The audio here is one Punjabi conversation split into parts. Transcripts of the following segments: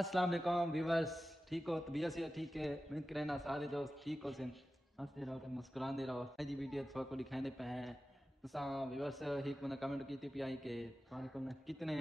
अस्सलाम वालेकुम व्यूवर्स ठीक हो? तो तबीयत से ठीक है? उम्मीद करें सारे दोस्त ठीक हो सिन हँसते रहो मुस्कुराते रहो। अज वीडियो थोड़ा को दिखाने पे तो है। तुसा व्यूवर्स एक मैंने कमेंट की पी आई के कितने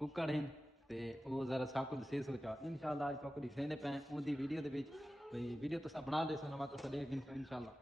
कुकड़ हैं। ते वो जरा सब कुछ सही सोचा। इंशाल्लाह आज थोड़ा को दिखाने पे उनकी वीडियो के बीच भाई वीडियो तुसा बना दे सुनो मैं तुसा देख इंशाल्लाह।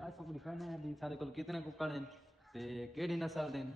आज थोड़ा दिखाने सारे को कितने कुकड़ हैं। ते केड़ी नसल देन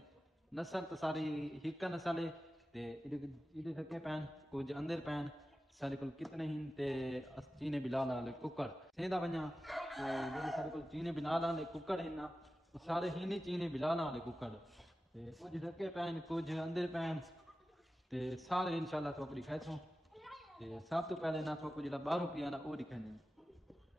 नस्ल तो सारी एक नस्ल है। ਤੇ ਇਹਦੇ ਇਹਦੇ ਸਕੇ ਪੈਣ ਕੁਝ ਅੰਦਰ ਪੈਣ ਸਾਡੇ ਕੋਲ ਕਿਤਨੇ ਹਨ ਤੇ ਅਸ ਚੀਨੇ ਬਿਲਾਲ ਵਾਲੇ ਕੁੱਕੜ ਸੇਂਦਾ ਵੰਨਾ ਜਿਹੜੇ ਸਾਡੇ ਕੋਲ ਚੀਨੇ ਬਿਲਾਲ ਵਾਲੇ ਕੁੱਕੜ ਹਨ ਸਾਰੇ ਹੀ ਨਹੀਂ ਚੀਨੇ ਬਿਲਾਲ ਵਾਲੇ ਕੁੱਕੜ। ਤੇ ਕੁਝ ਸਕੇ ਪੈਣ ਕੁਝ ਅੰਦਰ ਪੈਣ ਤੇ ਸਾਰੇ ਇਨਸ਼ਾਅੱਲਾ ਤੁਹਾਨੂੰ ਦਿਖਾਇਓ ਤੇ ਸਭ ਤੋਂ ਪਹਿਲੇ ਨਾ ਤੁਹਾਨੂੰ ਜਿਹੜਾ ਬਾਹਰੋਂ ਪਿਆਣਾ ਉਹ ਦਿਖਾਣੇ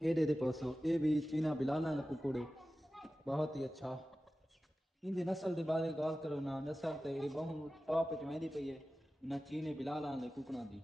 ਇਹਦੇ ਦੇ ਪਾਸੋਂ ਇਹ ਵੀ ਚੀਨਾ ਬਿਲਾ ਦਾ ਕੁਕੜੇ, ਬਹੁਤ ਹੀ ਅੱਛਾ। ਇਹਦੀ ਨਸਲ ਦੇ ਬਾਰੇ ਗੱਲ ਕਰੋ ਨਾ, ਨਸਲ ਤੇ ਇਹ ਬਹੁਤ ਟੌਪ ਚ ਵਹਿੰਦੀ ਪਈ ਹੈ, ਨਾ ਚੀਨੇ ਬਿਲਾਲਾਂ ਦੇ ਕੁਕੜਾਂ ਦੀ।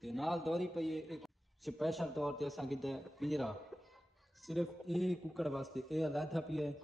ਤੇ ਨਾਲ ਦੌਰੀ ਪਈ ਹੈ ਇੱਕ ਸਪੈਸ਼ਲ ਤੌਰ ਤੇ ਅਸਾਂ ਕਿਤੇ ਪਿੰਜਰਾ। ਸਿਰਫ ਇਹ ਕੁਕੜ ਵਾਸਤੇ, ਇਹ ਅਲੱਗਾ ਪਿਆ ਹੈ।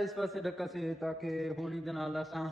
ਇਸ ਪਾਸੇ ਡੱਕਾ ਸੀ ਤਾਂ ਕਿ ਹੋਲੀ ਦੇ ਨਾਲ ਅਸਾਂ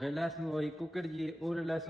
ਰਿਲੈਕਸ ਹੋਈ ਕੁਕੜ ਜੀ ਉਹ ਰਿਲੈਕਸ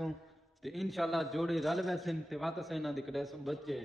ਤੇ ਇਨਸ਼ਾਅੱਲਾ ਜੋੜੇ ਰਲ ਵੈਸੇ ਤੇ ਵਾਪਸ ਇਹਨਾਂ ਦੇ ਕੜੈਸ ਬੱਚੇ।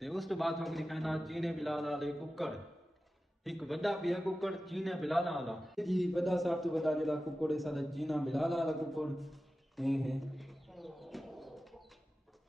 ਤੇ ਉਸ ਤੋਂ ਬਾਅਦ ਤੁਹਾਨੂੰ ਦਿਖਾਣਾ ਚੀਨੇ ਬਿਲਾਲ ਵਾਲੇ ਕੁੱਕੜ। ਇੱਕ ਵੱਡਾ ਪਿਆ ਕੁੱਕੜ ਚੀਨੇ ਬਿਲਾਲ ਵਾਲਾ ਜੀ ਵੱਡਾ, ਸਭ ਤੋਂ ਵੱਡਾ ਜਿਹੜਾ ਕੁੱਕੜ ਹੈ, ਸਾਡਾ ਚੀਨਾ ਬਿਲਾਲ ਵਾਲਾ ਕੁੱਕੜ। ਇਹ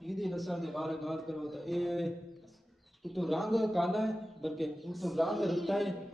ਇਹਦੀ ਨਸਲ ਦੇ ਬਾਰੇ ਗੱਲ ਕਰੋ ਤਾਂ ਇਹ ਉਤੋਂ ਰੰਗ ਕਾਲਾ ਹੈ, ਬਲਕਿ ਉਤੋਂ ਰੰਗ ਰੁੱਤਾ ਹੈ।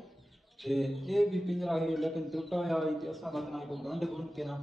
ਤੇ ਇਹ ਵੀ ਪਿੰਜਰਾ ਹੈ, ਲੇਕਿਨ ਟੁੱਟਾ ਹੋਇਆ ਹੈ ਤੇ ਅਸਾਂ ਮਤਨਾ ਕੋ ਗੰਢ ਗੁੰਨ ਕੇ ਨਾ,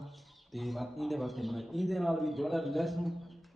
ਤੇ ਬਾਕੀ ਇਹਦੇ ਵਾਸਤੇ ਮੈਂ ਇਹਦੇ ਨਾਲ ਵੀ ਜੋੜਾ ਰਿਲੈਕਸ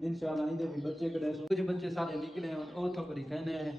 ਇਨਸ਼ਾਅੱਲਾ ਇਹਦੇ ਵੀ ਬੱਚੇ ਕੜੇ ਕੁਝ ਬੱਚੇ ਸਾਡੇ ਨਿਕਲੇ ਹਨ ਉਹ ਤੋਂ ਕਰੀ ਕਹਿੰਦੇ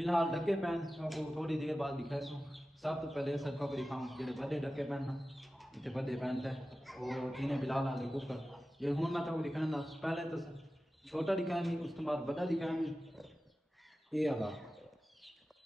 ਆ ਫਿਲਹਾਲ ਡੱਕੇ ਪੈਨ आपको थोड़ी देर बाद दिखाए सो सब तो पहले सर को दिखाऊं ਜਿਹੜੇ ਵੱਡੇ ਡੱਕੇ ਪੈਨ ਨਾ ਇੱਥੇ ਵੱਡੇ ਪੈਨ ਤੇ ਉਹ ਜਿਹਨੇ ਬਿਲਾਲ ਵਾਲੇ ਕੁੱਕਰ ਇਹ ਹੁਣ ਮੈਂ ਤੁਹਾਨੂੰ ਦਿਖਾਣਾ ਪਹਿਲੇ ਤਾਂ ਛੋਟਾ ਦਿਖਾਇਆ ਮੈਂ ਉਸ ਤੋਂ ਬਾਅਦ ਵੱਡਾ ਦਿਖਾਇਆ ਮੈਂ ਇਹ ਵਾਲਾ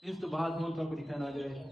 ਇਸ ਤੋਂ ਬਾਅਦ ਹੁਣ ਤੁਹਾਨੂੰ ਦਿਖਾਣਾ ਜਿਹੜੇ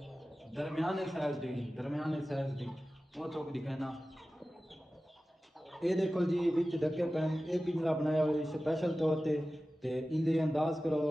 ਦਰਮਿਆਨੇ ਸਾਈਜ਼ ਦੇ ਦਰਮਿਆਨੇ ਸਾਈਜ਼ ਦੇ ਉਹ ਤੁਹਾਨੂੰ ਦਿਖਾਣਾ ਇਹ ਦੇਖੋ ਜੀ ਵਿੱਚ ਡੱਕੇ ਪੈਨ ਇਹ ਪਿੰਜਰਾ ਬਣਾਇਆ ਹੋਇਆ ਸਪੈਸ਼ਲ ਤੌਰ ਤੇ ਤੇ ਇਹਦੇ ਅੰਦਾਜ਼ ਕਰੋ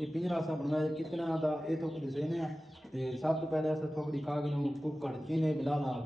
ਇਹ ਪਿੰਜਰਾ ਸਾ ਬਣਾਇਆ ਦਾ ਇਹ ਤੋਂ ਦਿਸੇਨੇ ਆ। ਤੇ ਸਭ ਤੋਂ ਪਹਿਲੇ ਅਸਾਂ ਥੋੜੀ ਕਾਗ ਨੂੰ ਕੁੱਕੜ ਚੀਨੇ ਬਿਲਾਣਾ ਆ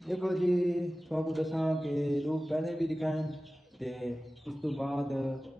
ਦੇਖੋ ਜੀ ਤੁਹਾਨੂੰ ਦੱਸਾਂ ਕਿ ਲੋਕ ਪਹਿਲੇ ਵੀ ਦਿਖਾਣ ਤੇ ਉਸ ਤੋਂ ਬਾਅਦ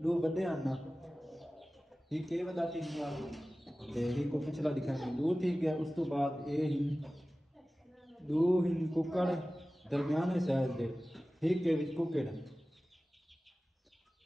ਲੋਕ ਵੱਡੇ ਹਨ। ਇਹ ਕੇ ਵੱਡਾ ਠੀਕ ਗਿਆ ਤੇ ਇਹ ਕੋ ਪਿਛਲਾ ਦਿਖਾਣ ਦੋ ਠੀਕ ਗਿਆ ਉਸ ਤੋਂ ਬਾਅਦ ਇਹ ਹੀ ਦੋ ਹੀ ਕੁੱਕੜ ਦਰਮਿਆਨੇ ਸਾਈਜ਼ ਦੇ ਠੀਕ ਦੇ ਵਿੱਚ ਕੁੱਕੜ।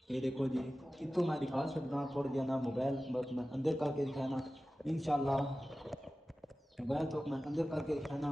ये देखो जी कितो मैं दिखा सकता हूँ थोड़ी देर ना मोबाइल बस मैं अंदर करके दिखाना इंशाल्लाह मोबाइल तो मैं अंदर करके दिखाना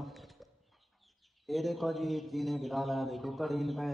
ये देखो जी जीने बिलाल है देखो कड़ी पे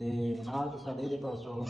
ਤੇ ਨਾਲ ਤੋਂ ਸਾਡੇ ਦੇ ਪਾਸੋਂ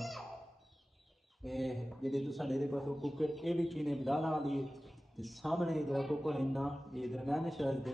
ਇਹ ਜਿਹੜੇ ਤੋਂ ਸਾਡੇ ਦੇ ਪਾਸੋਂ ਕੁੱਕੜ ਇਹ ਵੀ ਚੀਨੇ ਬਿਲਾਲ ਵਾਲੀ ਹੈ ਤੇ ਸਾਹਮਣੇ ਜਿਹੜਾ ਕੁੱਕੜ ਇੰਨਾ ਇਹ ਦਰਮਿਆਨੇ ਸ਼ਹਿਰ ਦੇ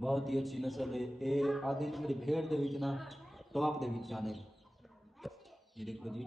ਬਹੁਤ ਹੀ ਅੱਛੀ ਨਸਲ ਹੈ ਇਹ ਆਦੇ ਮੇਰੀ ਭੇਡ ਦੇ ਵਿੱਚ ਨਾ ਟੌਪ ਦੇ ਵਿੱਚ ਆਨੇ ਇਹ ਦੇਖੋ ਜੀ